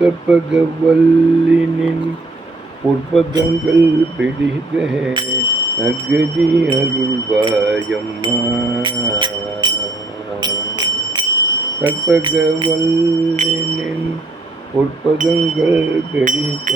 கற்பகவல்லினின் பொற்பதங்கள் பிடித்த. நகதி அருள்வாயம்மா. கற்பகவல்லினின் பொற்பதங்கள் பிடித்த.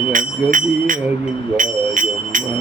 நகதி அருள்வாயம்மா.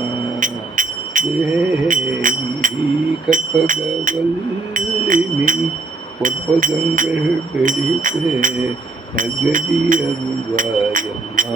தேவி கற்பகவல்லினின் பொற்பதங்கள் பிடித்த. நகதி அருள்வாயம்மா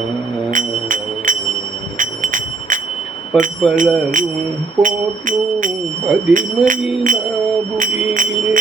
பற்பலரும் போற்றும் பதிமையினாபுரியிலே.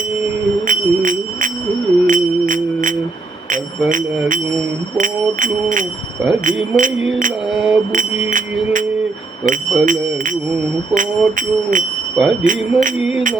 பற்பலரும் போற்றும் பதிமையிலாபுரியிலே பற்பலரும் போற்றும் பதிமையிலாபுரியில்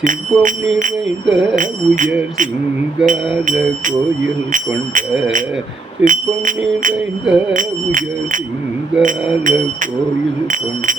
சிற்பம் நிறைந்த உயர் சிங்கார கோயில் கொண்ட சிற்பம் நிறைந்த உயர் சிங்கார கோயில் கொண்ட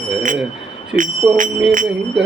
சிற்பம் நிறைந்த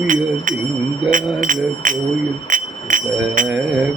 உயர் சிங்கார கோயில்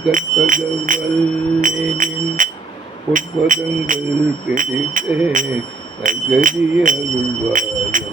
கற்பகவல்லின் பொற்பதங்கள் பிடித்தே நகதி அருள்வாயம்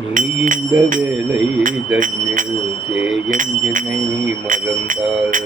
நீ இந்த வேலை தன்னில் சேயன் என்னை மறந்தாள்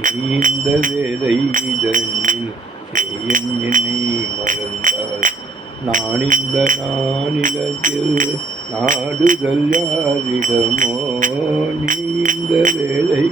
நீ இந்த வேலை தன்னில் சேயன் என்னை மறந்தாள் நான் இந்த நானிலத்தில் நாடுதல் யாரிடமோ நீ இந்த வேலை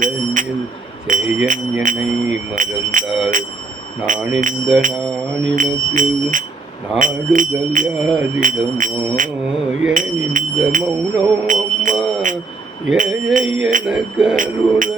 தன்னில் சேயன் என்னை மறந்தாள் நான் இந்த நானிலத்தில் நாடுதல் யாரிடமோ ஏன் இந்த மௌனம் அம்மா ஏழை என அருள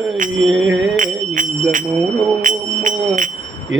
ஏன் இந்த மௌனம் அம்மா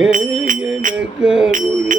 ஏழை என அருள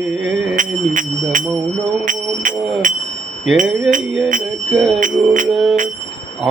ஏன் இந்த மௌனம் அம்மா ஏழை என அருள.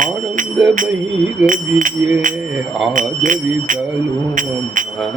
ஆனந்த பைரவியே ஆதரித்தாலும் அம்மா.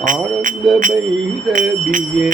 ஆனந்த பைரவியே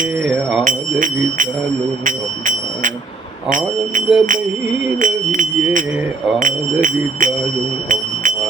ஆதரித்தாலும் அம்மா. ஆனந்த பைரவியே ஆதரித்தாலும் அம்மா.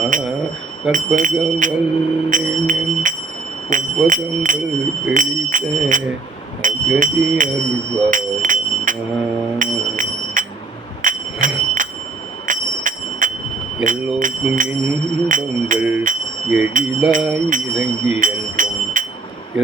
கற்பகவல்லின் பொற்பதங்கள் பிடித்த அகதி அருள்வாயம்மா எல்லோருக்கும் இன்பங்கள் எழிலாய் இறங்கி என்ற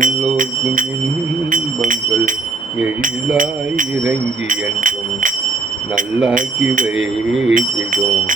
எல்லோருக்கும் இன்பங்கள் எழிலாய் இறங்கி என்றும் நல்லாக்கி வைத்திடும்.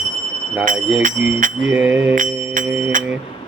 நாயகியே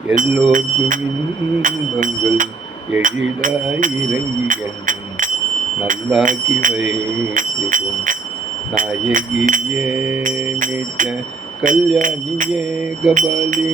எல்லோருக்கும் இன்பங்கள் எழிலாய் இறங்கி என்றும் நல்லாக்கி வைத்திடும். நாயகியே நித்த கல்யாணியே கபாலே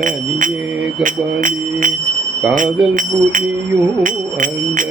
கல்யாணியே கபாலி காதல் புரியும் அந்த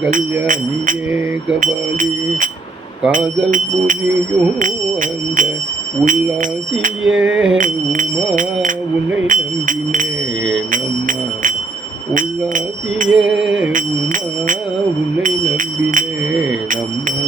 கல்யாணியே கபாலி. காதல் புரியும் அந்த உல்லாசியே உமா உன்னை நம்பினேன் அம்மா. உல்லாசியே உமா உன்னை நம்பினேன் அம்மா.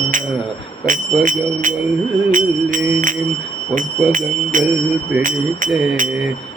கற்பகவல்லின் பொற்பதங்கள் பிடித்தே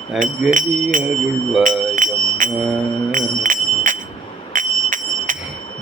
அகதி அருள்வாயம்மா.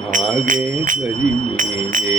நாகேஸ்வரி நீயே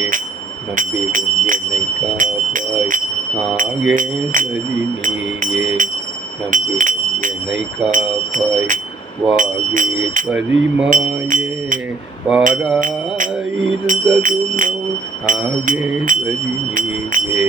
நம்பிடும் என்னை காப்பாய். நாகேஸ்வரி நீயே நம்பிடும் என்னை காப்பாய். வாகேஸ்வரி மாயே பாராயிருந்தருணம் நாகேஸ்வரி நீயே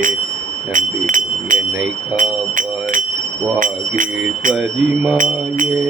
நம்பிடும் என்னை காப்பாய் வாகேஸ்வரி மாயே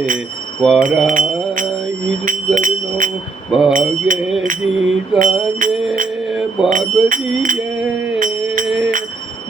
பாகேதீதாயே பார்வதியே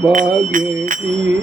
பாகேதீதாயே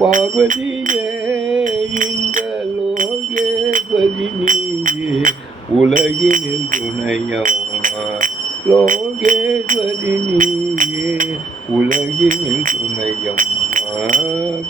பார்வதியே இந்த லோகேஸ்வரி நீயே உலகினில் துணையம்மா லோகேஸ்வரி நீயே உலகினில் துணையம்மா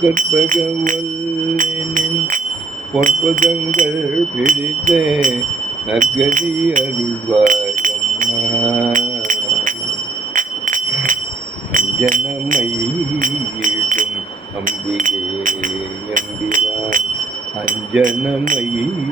கற்பகவல்லினின் பொற்பதங்கள் பிடித்த நற்கதி அருள்வாயம்மா அஞ்சனமையிடும் அம்பிகே எம்பிரான். அஞ்சனமையிடும்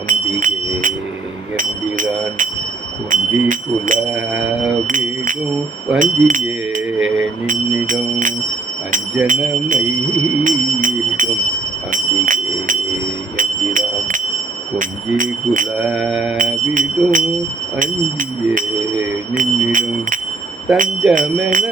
அம்பிகே எம்பிரான். கொஞ்சி குலாவிடும் வஞ்சியே நின்னிடம் அஞ்சனமையிடும். அம்பிகே எந்திரம் கொஞ்சி குலாவிடும் அஞ்சியே நின்னிடும். தஞ்சமென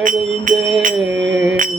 அடைந்தேன்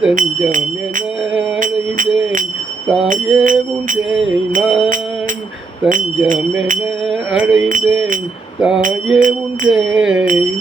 தஞ்சம் என அடைந்தேன் தாயே உன்றை நான் தஞ்சமென அடைந்தேன். தாயே உன்றை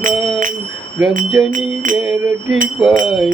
நான் ரஞ்சனி ஏரட்டிப்பாய்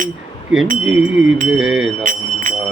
கெஞ்சுகிறேன் அம்மா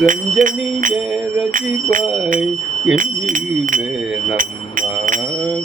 ரஞ்சனி ஏரட்டிப்பாய் கெஞ்சுகிறேன் அம்மா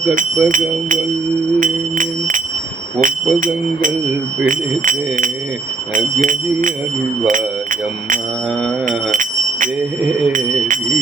கற்பகவல்லினின் ஒப்பகங்கள் பிடித்தே அகதி அருள்வாயம்மா தேவி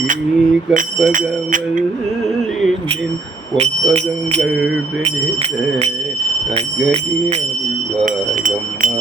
கற்பகவல்லினின் ஒப்பகங்கள் பிடித்தே அகதி அருள்வாயம்மா.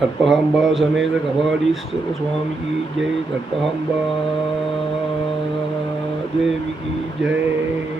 கற்பகாம்பா சமேத கபாலீஸ்வர கி ஜெய். கற்பகாம்பா தேவி கி ஜெய்.